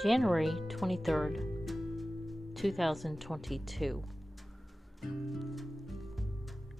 January 23rd, 2022.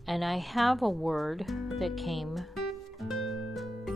And I have a word that came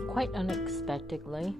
quite unexpectedly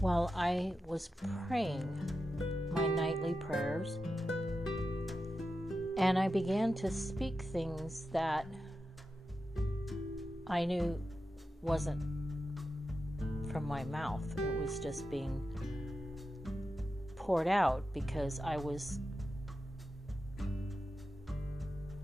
while I was praying my nightly prayers. And I began to speak things that I knew wasn't from my mouth. It was just being poured out because I was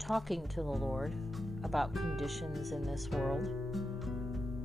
talking to the Lord about conditions in this world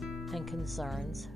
and concerns.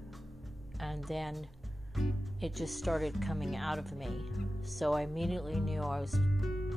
And then it just started coming out of me. So I immediately knew I was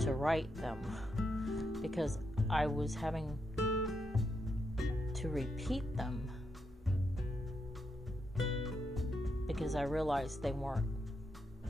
to write them because I was having to repeat them because I realized they weren't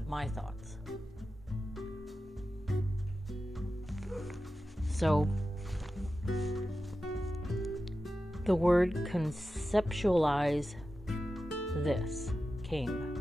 my thoughts. So, the word conceptualize this came.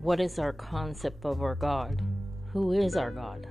What is our concept of our God? Who is our God?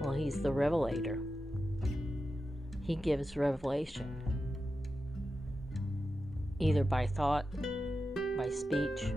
Well, He's the revelator. He gives revelation either by thought, by speech,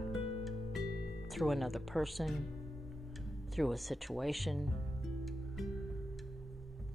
through another person, through a situation,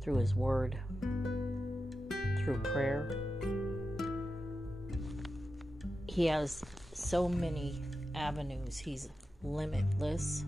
through His Word, through prayer. He has so many avenues, He's limitless.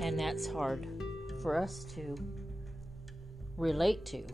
And that's hard for us to relate to.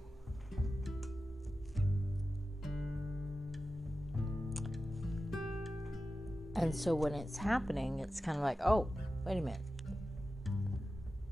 And so when it's happening, it's kind of like, oh, wait a minute.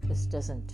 This doesn't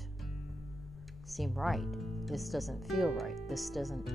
seem right. This doesn't feel right. This doesn't,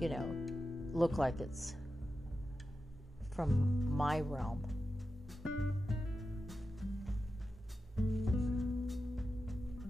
you know, look like it's from my realm.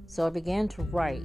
So I began to write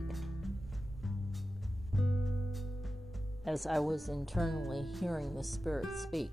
as I was internally hearing the Spirit speak.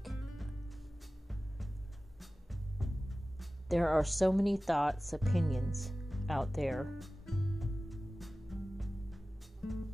There are so many thoughts, opinions out there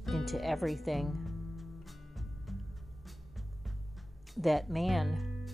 into everything that man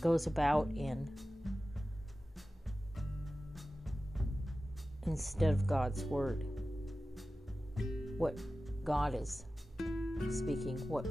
goes about in instead of God's word. What God is speaking, what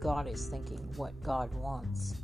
God is thinking, what God wants.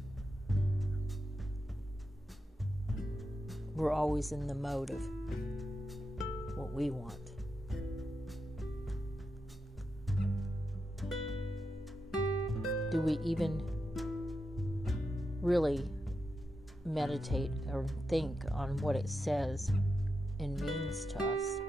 We're always in the mode of what we want. Do we even really meditate or think on what it says and means to us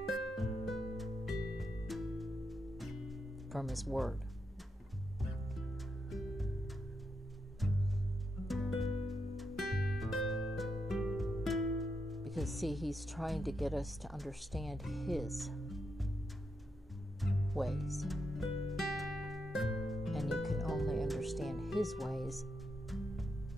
from His Word? Because, see, He's trying to get us to understand His ways. And you can only understand His ways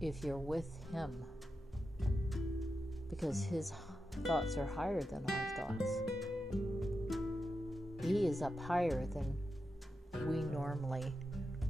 if you're with Him. Because His thoughts are higher than our thoughts. He is up higher than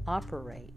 operate.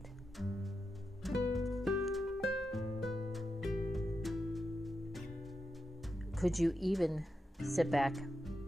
Could you even sit back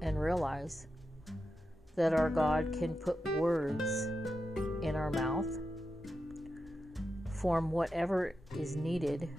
and realize that our God can put words in our mouth, form whatever is needed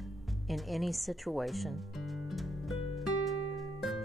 in any situation?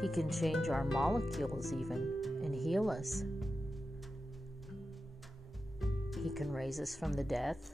He can change our molecules even and heal us. Can raise us from the death.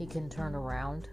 He can turn around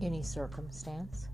any circumstance.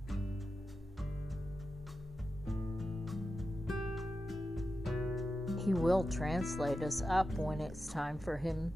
He will translate us up when it's time for him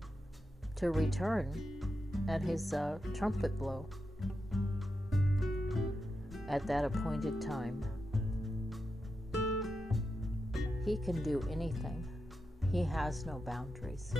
to return at his uh, trumpet blow. at that appointed time. He can do anything, He has no boundaries.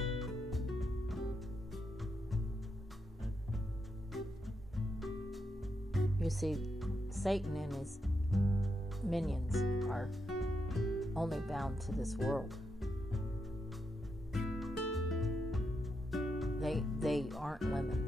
You see, Satan and his minions are only bound to this world. They they aren't limit,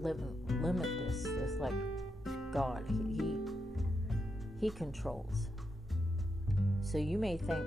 limit limitless. It's like God. He, he he controls. So you may think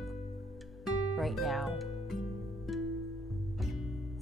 right now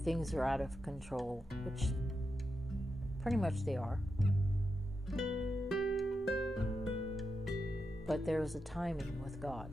things are out of control, which pretty much they are. But there's a timing with God.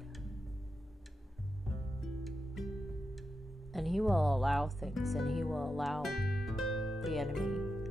And He will allow things and He will allow the enemy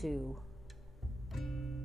to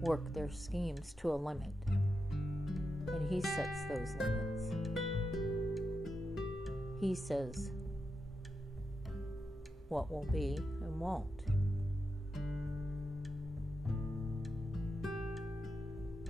work their schemes to a limit. And He sets those limits. He says what will be and won't.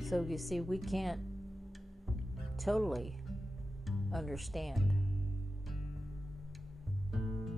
So you see, we can't totally understand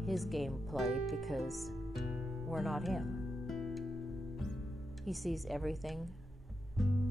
his gameplay because we're not him. He sees everything,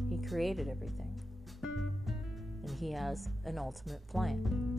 he created everything, and he has an ultimate plan.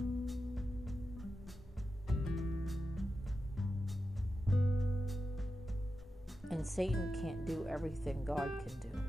Satan can't do everything God can do.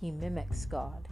He mimics God.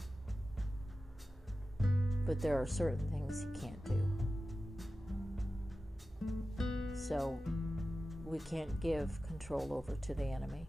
But there are certain things he can't do. So we can't give control over to the enemy.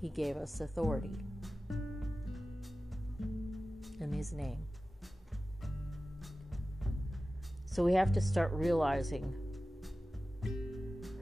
He gave us authority in his name. So we have to start realizing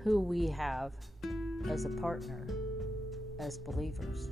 who we have as a partner as believers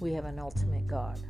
we have an ultimate God.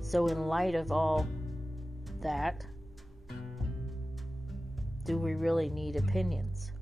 So, in light of all that, do we really need opinions?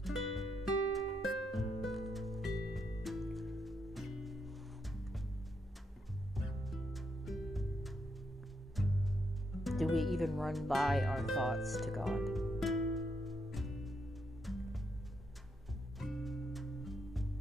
Run by our thoughts to God?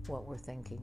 What we're thinking.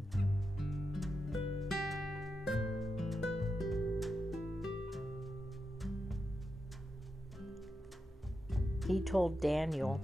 He told Daniel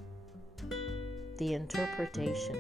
the interpretation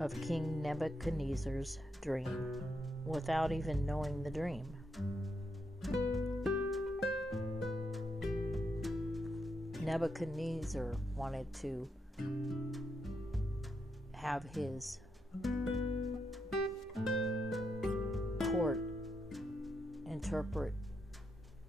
of King Nebuchadnezzar's dream without even knowing the dream. Nebuchadnezzar wanted to have his court interpret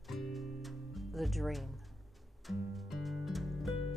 the dream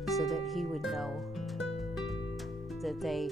so that he would know that they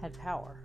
had power,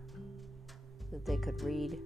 that they could read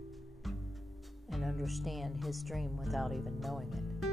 and understand his dream without even knowing it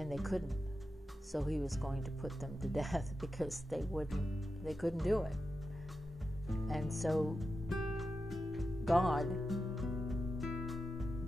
and they couldn't. So he was going to put them to death because they wouldn't, they couldn't do it. And so God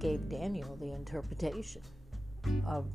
gave Daniel the interpretation of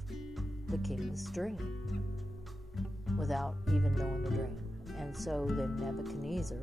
the king's dream without even knowing the dream. And so then Nebuchadnezzar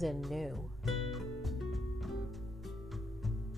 then knew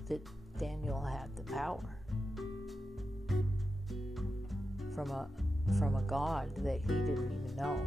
that Daniel had the power from a from a God that he didn't even know.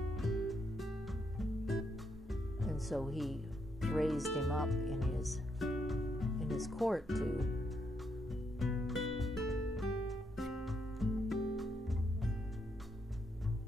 And so he raised him up in his in his court to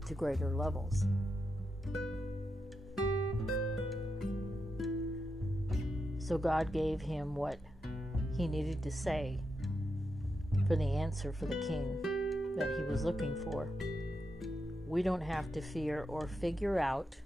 to greater levels. So God gave him what he needed to say for the answer for the king that he was looking for. We don't have to fear or figure out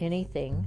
anything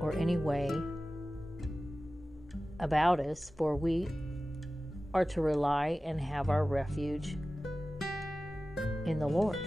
or any way about us, for we are to rely and have our refuge in the Lord.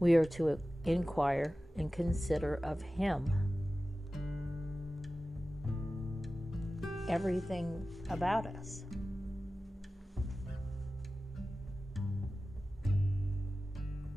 We are to inquire and consider of Him everything about us.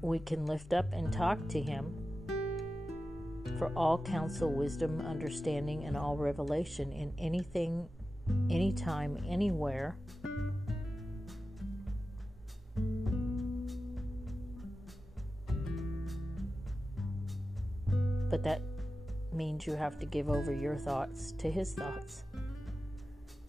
We can lift up and talk to Him for all counsel, wisdom, understanding, and all revelation in anything, anytime, anywhere. But that means you have to give over your thoughts to His thoughts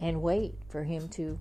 and wait for Him to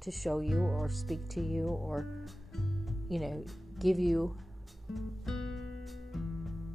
to show you or speak to you or you know give you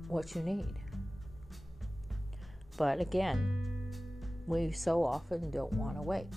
what you need. But again, we so often don't want to wait.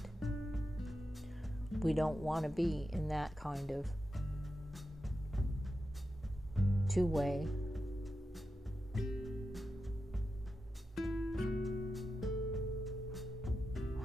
We don't want to be in that kind of two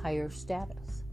higher status.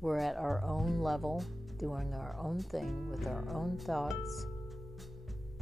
We're at our own level, doing our own thing with our own thoughts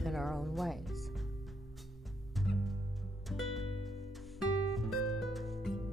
in our own ways.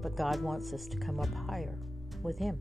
But God wants us to come up higher with Him.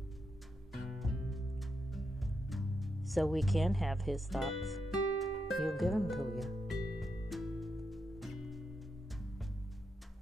So we can have His thoughts. He'll give them to you.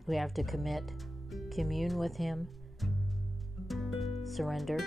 We have to commit, commune with Him, surrender,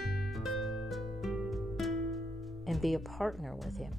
and be a partner with Him.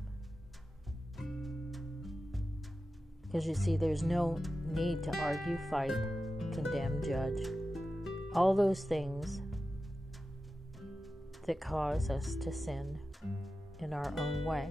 Because you see, there's no need to argue, fight, condemn, judge. All those things that cause us to sin in our own way,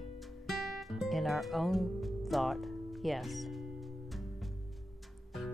in our own thought, yes.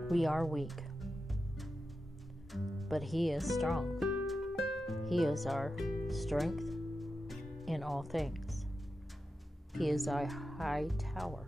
We are weak, but He is strong. He is our strength in all things. He is our high tower.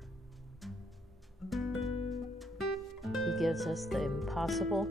He gives us the impossible.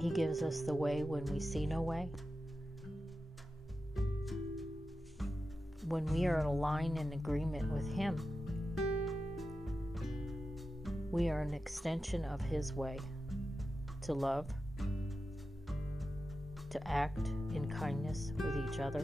He gives us the way when we see no way. When we are aligned in agreement with Him, we are an extension of His way to love, to act in kindness with each other,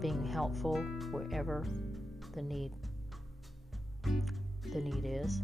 being helpful wherever the need the need is.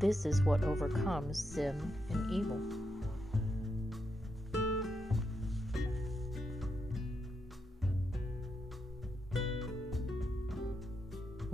This is what overcomes sin and evil.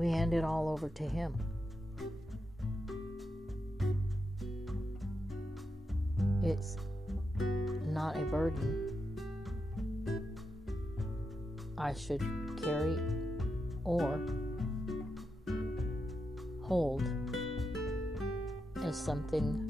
We hand it all over to Him. It's not a burden I should carry or hold as something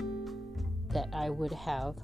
that I would have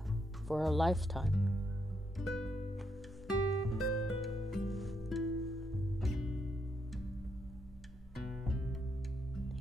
for a lifetime.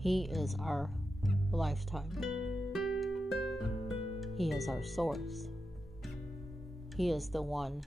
He is our lifetime. He is our source. He is the one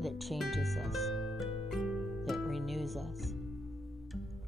that changes us, that renews us,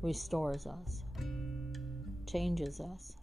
restores us, changes us.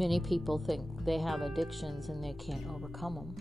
Many people think they have addictions and they can't overcome them.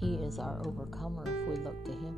He is our overcomer if we look to Him,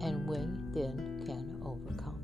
and we then can overcome.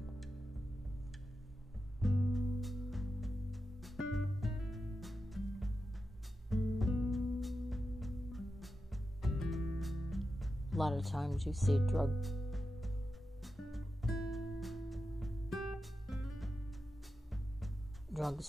A lot of times you see drug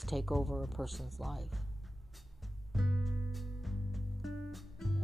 take over a person's life.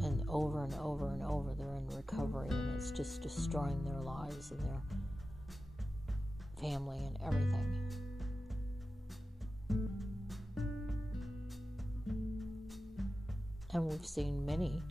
And over and over and over, they're in recovery, and it's just destroying their lives and their family and everything. And we've seen many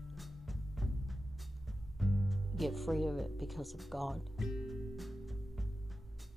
get free of it because of God.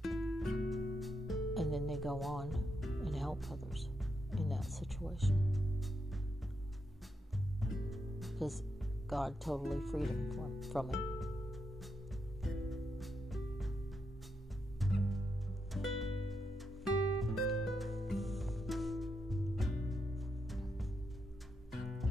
And then they go on help others in that situation. Because God totally freed him from, from it.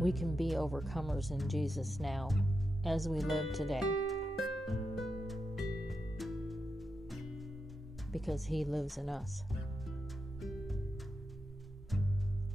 We can be overcomers in Jesus now as we live today. Because He lives in us.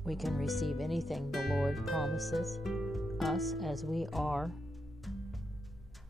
We can receive anything the Lord promises us as we are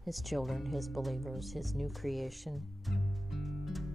His children, His believers, His new creation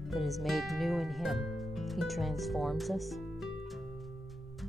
that is made new in Him. He transforms us,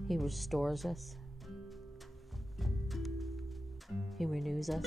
He restores us, He renews us.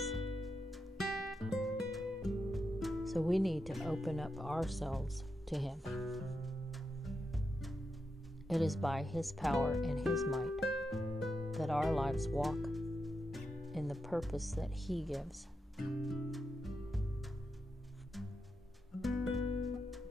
So we need to open up ourselves to Him. It is by His power and His might that our lives walk in the purpose that He gives.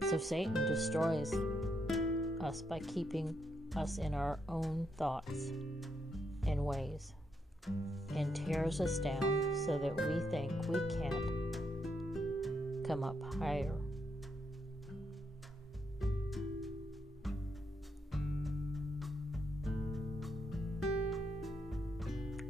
So Satan destroys us by keeping us in our own thoughts and ways and tears us down so that we think we can't come up higher.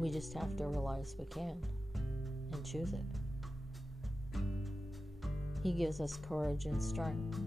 We just have to realize we can and choose it. He gives us courage and strength.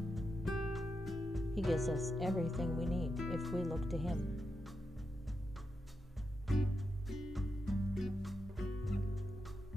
He gives us everything we need if we look to Him.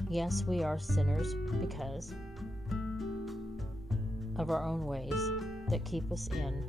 Yes, we are sinners because of our own ways that keep us in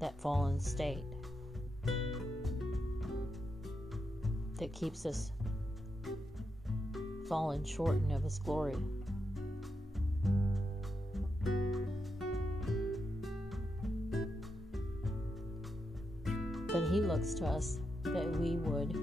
that fallen state, that keeps us fallen short of His glory. But He looks to us that we would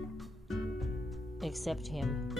accept Him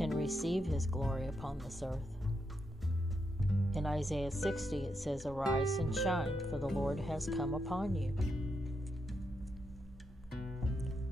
and receive his glory upon this earth. In Isaiah 60, it says, Arise and shine, for the Lord has come upon you.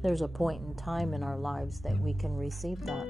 There's a point in time in our lives that we can receive that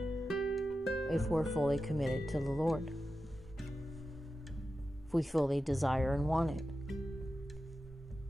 if we're fully committed to the Lord, if we fully desire and want it.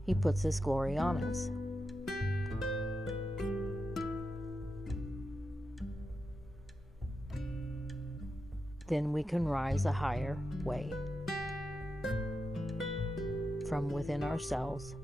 He puts His glory on us. then we can rise a higher way from within ourselves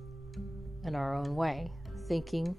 in our own way, thinking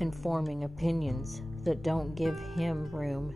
and forming opinions that don't give Him room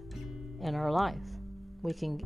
in our life. We can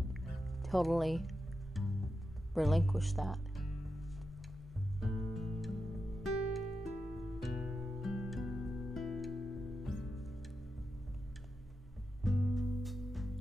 totally relinquish that.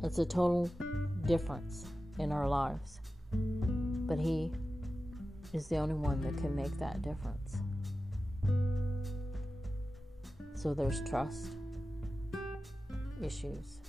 It's a total difference in our lives. But He is the only one that can make that difference. So there's trust issues.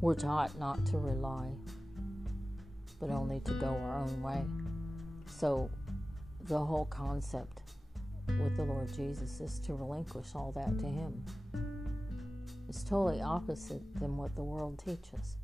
We're taught not to rely, but only to go our own way. So the whole concept with the Lord Jesus is to relinquish all that to Him. It's totally opposite than what the world teaches.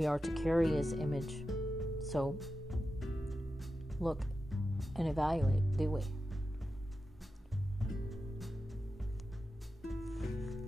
We are to carry His image. So look and evaluate do we?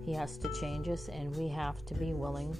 He has to change us, and we have to be willing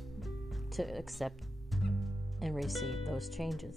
to accept and receive those changes.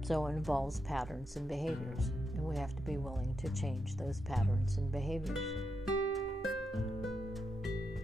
So it involves patterns and behaviors. And we have to be willing to change those patterns and behaviors.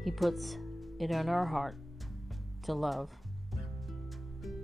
He puts it in our heart to love.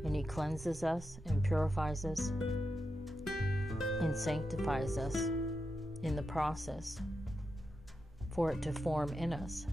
And He cleanses us and purifies us and sanctifies us in the process for it to form in us.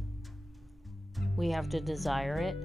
We have to desire it.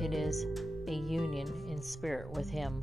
It is a union in spirit with Him.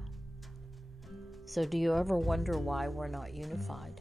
So, do you ever wonder why we're not unified?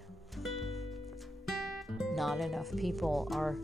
Not enough people are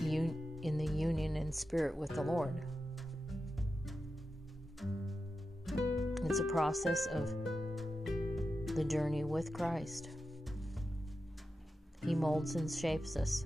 un- in the union and spirit with the Lord. It's a process of the journey with Christ. He molds and shapes us.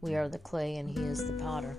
We are the clay and He is the potter.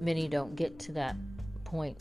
Many don't get to that point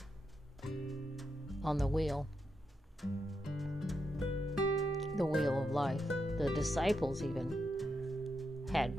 on the wheel, the wheel of life. The disciples even had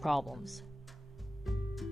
problems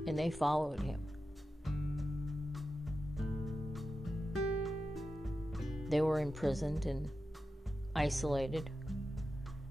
and they followed Him. They were imprisoned and isolated,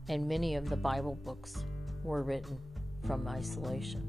and many of the Bible books were written from isolation.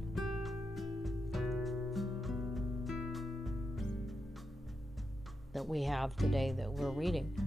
That we have today that we're reading.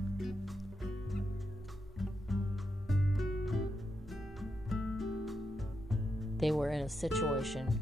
They were in a situation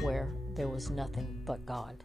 where there was nothing but God.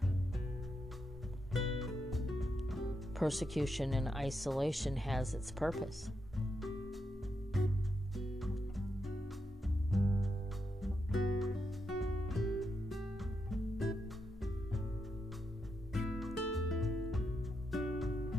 persecution and isolation has its purpose.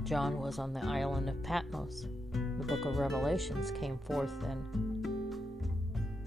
John was on the island of Patmos. The book of Revelations came forth, and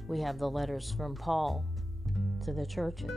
we have the letters from Paul to the churches.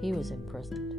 He was imprisoned.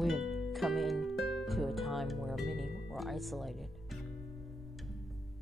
we have come in to a time where many were isolated,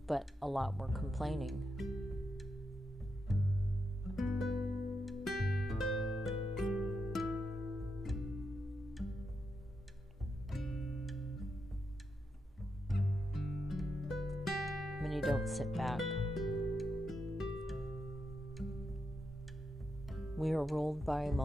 but a lot were complaining.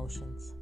Emotions.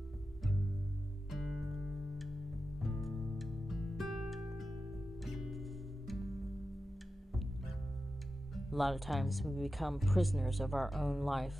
A lot of times we become prisoners of our own life,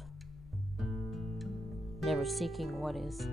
never seeking what is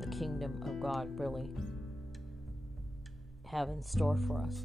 the kingdom of God really have in store for us.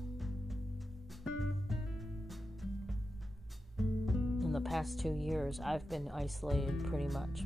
In the past two years, I've been isolated pretty much,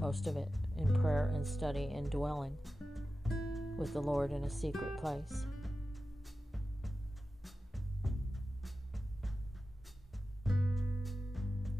most of it in prayer and study and dwelling with the Lord in a secret place.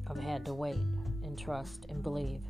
I've had to wait and trust and believe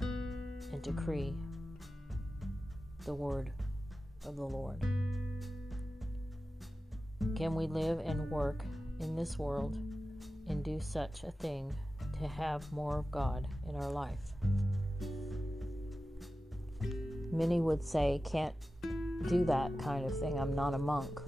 and decree the word of the Lord. Can we live and work in this world and do such a thing to have more of God in our life? Many would say, can't do that kind of thing. I'm not a monk.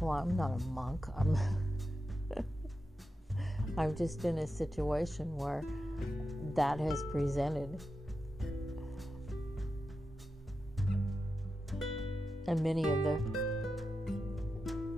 Well, I'm not a monk. I'm I'm just in a situation where that has presented. And many of the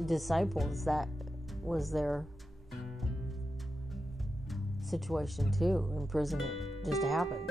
disciples, that was their situation too. Imprisonment just happened.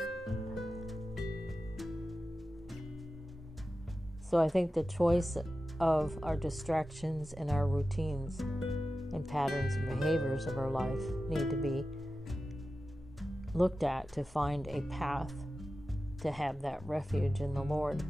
So I think the choice of our distractions and our routines and patterns and behaviors of our life need to be looked at to find a path to have that refuge in the Lord.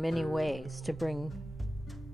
Many ways to bring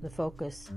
the focus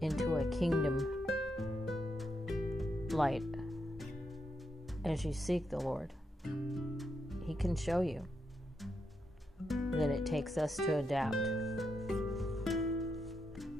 into a kingdom light as you seek the Lord. He can show you. then it takes us to adapt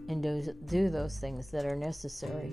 and do, do those things that are necessary.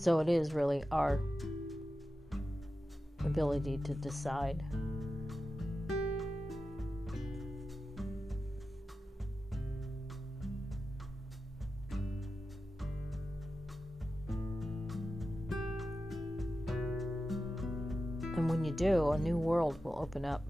So it is really our ability to decide. And when you do, a new world will open up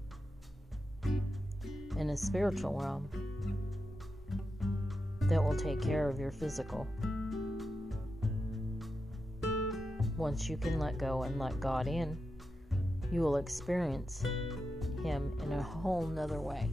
in a spiritual realm that will take care of your physical. Once you can let go and let God in, you will experience Him in a whole nother way.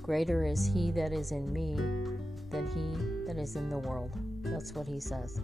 Greater is He that is in me than He that is in the world. That's what He says.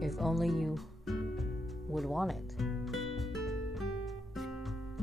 If only you would want it,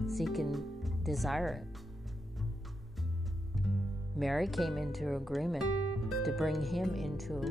seek and desire it. Mary came into agreement to bring him into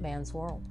man's world.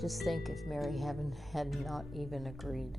Just think if Mary hadn't had not even agreed.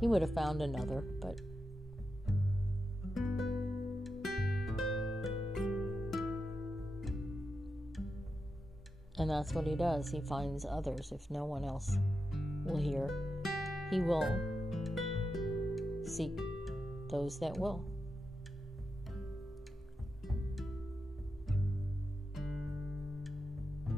He would have found another, but And that's what he does. He finds others if no one else will hear. He will seek those that will.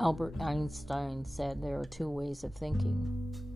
Albert Einstein said there are two ways of thinking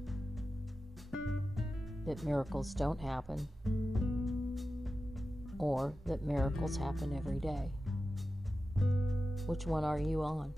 that miracles don't happen, or that miracles happen every day. Which one are you on?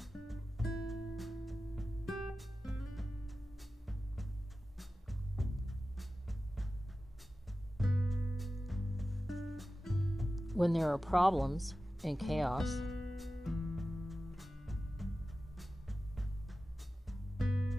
When there are problems and chaos,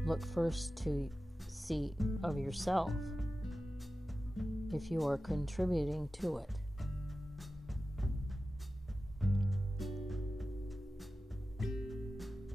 look first to see of yourself if you are contributing to it.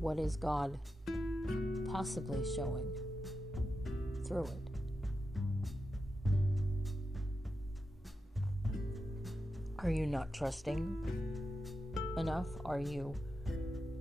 What is God possibly showing through it? Are you not trusting enough? Are you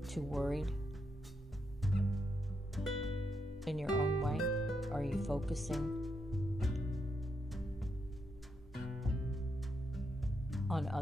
too worried in your own way? Are you focusing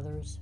others?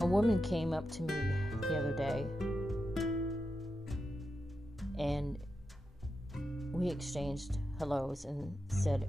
A woman came up to me the other day and we exchanged hellos and said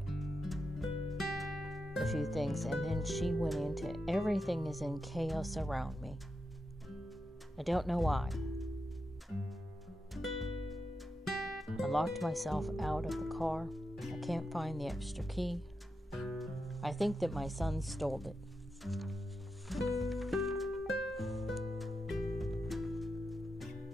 a few things, and then she went into everything is in chaos around me. I don't know why. Locked myself out of the car. I can't find the extra key. I think that my son stole it.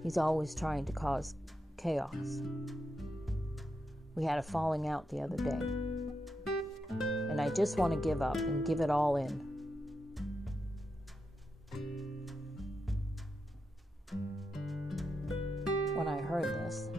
He's always trying to cause chaos. We had a falling out the other day. And I just want to give up and give it all in. When I heard this,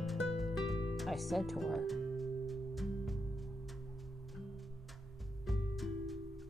said to her,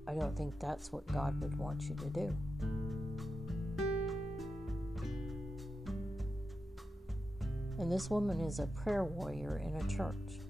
I don't think that's what God would want you to do. And this woman is a prayer warrior in a church.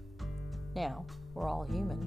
Now, we're all human.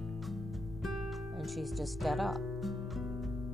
And she's just fed up.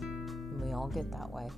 And we all get that way.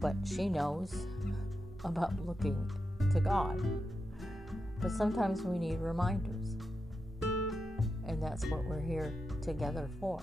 But she knows about looking to God. But sometimes we need reminders. And that's what we're here together for.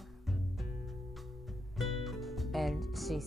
And she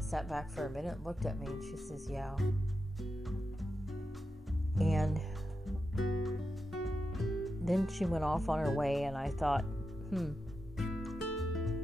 sat back for a minute looked at me and she says, Yeah. And then she went off on her way, and I thought, hmm,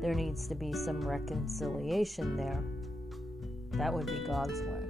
there needs to be some reconciliation there. That would be God's way.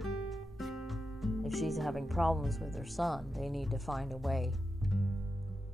She's having problems with her son, they need to find a way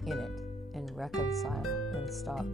in it and reconcile and stop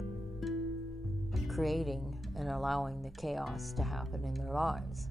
creating and allowing the chaos to happen in their lives.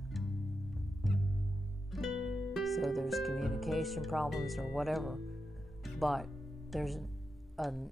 So there's communication problems or whatever, but there's an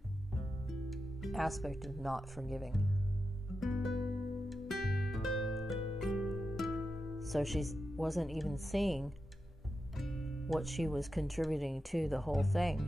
aspect of not forgiving. So she wasn't even seeing what she was contributing to the whole thing.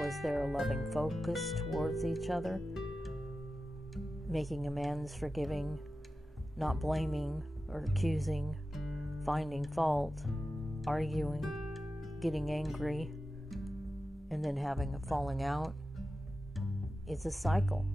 Was there a loving focus towards each other? Making amends, forgiving, not blaming or accusing, finding fault, arguing, getting angry, and then having a falling out. It's a cycle.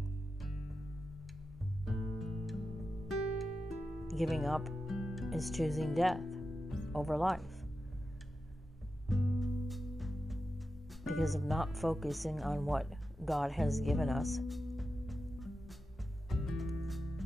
Giving up is choosing death over life because of not focusing on what God has given us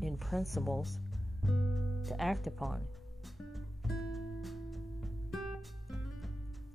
in principles to act upon.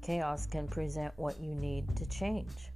Chaos can present what you need to change,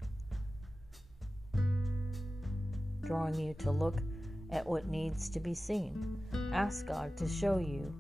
drawing you to look at what needs to be seen. Ask God to show you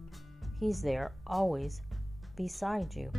He's there always beside you.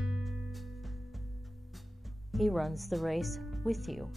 He runs the race with you.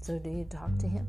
So, do you talk to Him?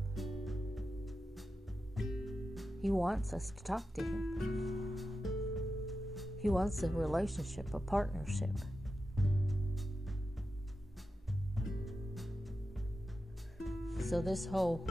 He wants us to talk to Him. He wants a relationship, a partnership. So, this whole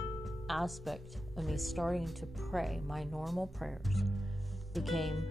aspect of me starting to pray, my normal prayers, became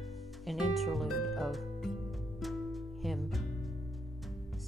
an interlude of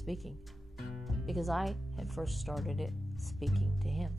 speaking. Because I had first started it speaking to Him,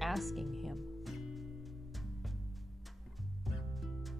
asking Him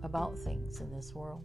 about things in this world.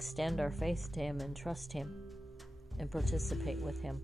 Extend our faith to Him and trust Him and participate with Him.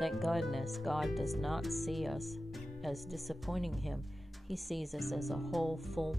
Thank goodness God does not see us as disappointing Him. He sees us as a whole, full,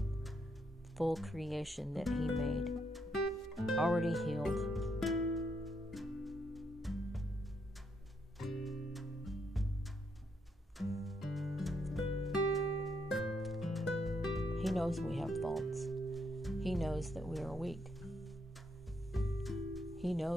full creation that He made, already healed,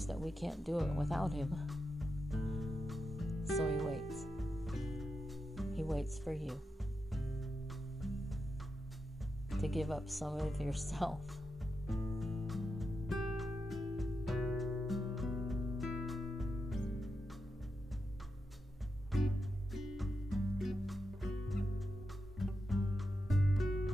knows that we can't do it without Him. So He waits. He waits for you to give up some of yourself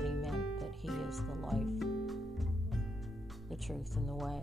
what He meant that He is the life, the truth, and the way.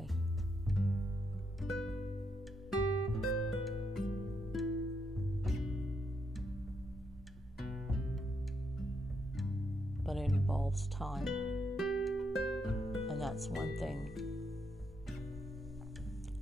But it involves time. And that's one thing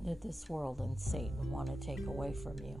that this world and Satan want to take away from you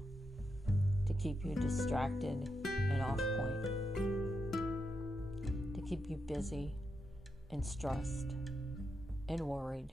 to keep you distracted and off point, keep you busy and stressed and worried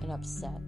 and upset,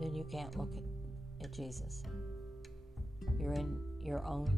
then you can't look at, at Jesus. You're in your own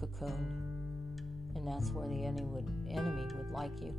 cocoon, and that's where the enemy would, enemy would like you,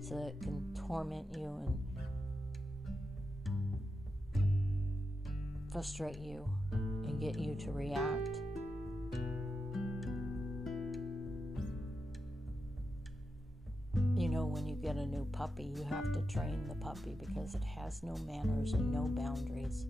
so that it can torment you and frustrate you and get you to react puppy, you have to train the puppy because it has no manners and no boundaries.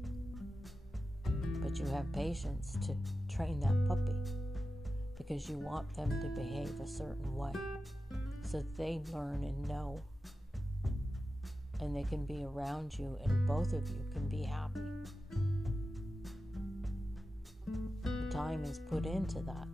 But you have patience to train that puppy because you want them to behave a certain way so that they learn and know and they can be around you and both of you can be happy. The time is put into that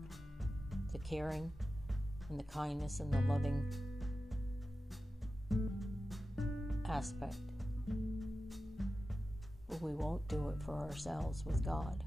the caring and the kindness and the loving aspect. But we won't do it for ourselves with God.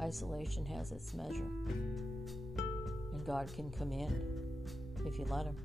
Isolation has its measure, and God can come in if you let Him.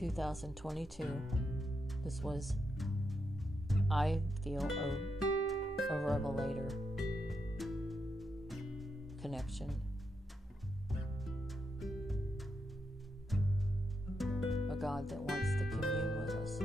2022, this was, I feel, a, a revelator connection. A God that wants to commune with us.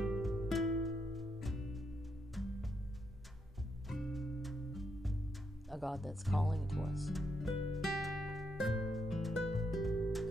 A God that's calling to us.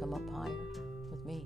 Come up higher with me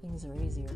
things are easier.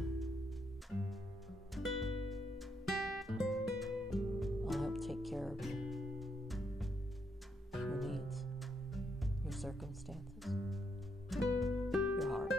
I'll help take care of you, your needs, your circumstances, your heart.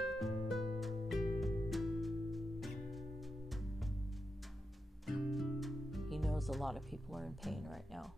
He knows a lot of people are in pain right now,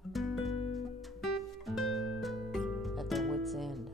at their wits' end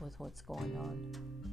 with what's going on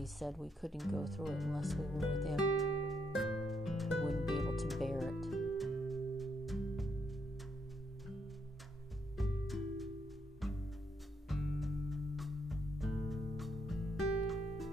he said we couldn't go through it unless we were with him. We wouldn't be able to bear it.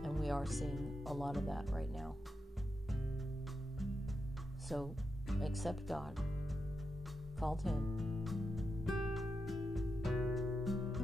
And we are seeing a lot of that right now. So accept God. Call to Him.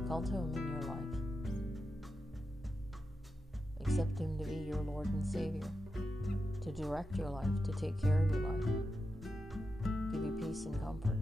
Call to Him and Savior, to direct your life, to take care of your life, give you peace and comfort.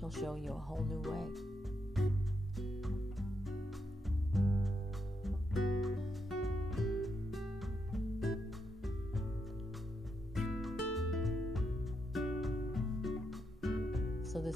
He'll show you a whole new way.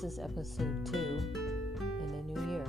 This is episode two in the new year.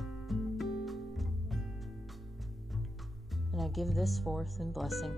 And I give this forth in blessing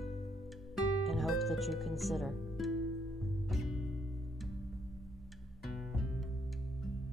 and hope that you consider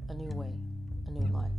a new way, a new life.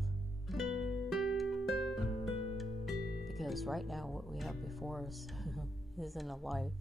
Because right now, what we have before us isn't a life,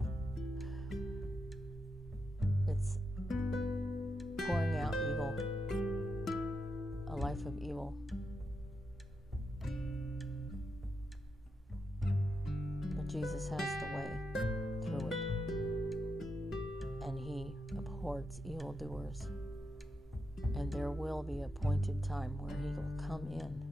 There will be a appointed time where He will come in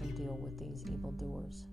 and deal with these evildoers.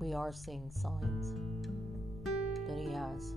We are seeing signs that He has.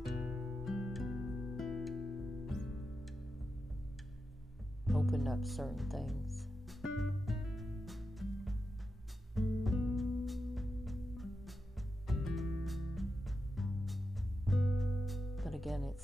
opened up certain things.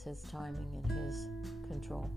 His timing and His control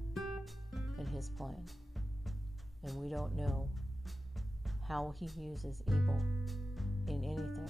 and His plan. And we don't know how he uses evil in anything,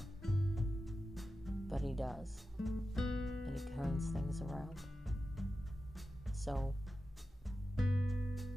but he does, and he turns things around. So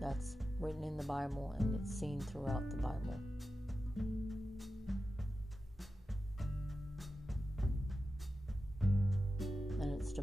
that's written in the Bible and it's seen throughout the Bible.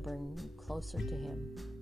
Bring you closer to Him.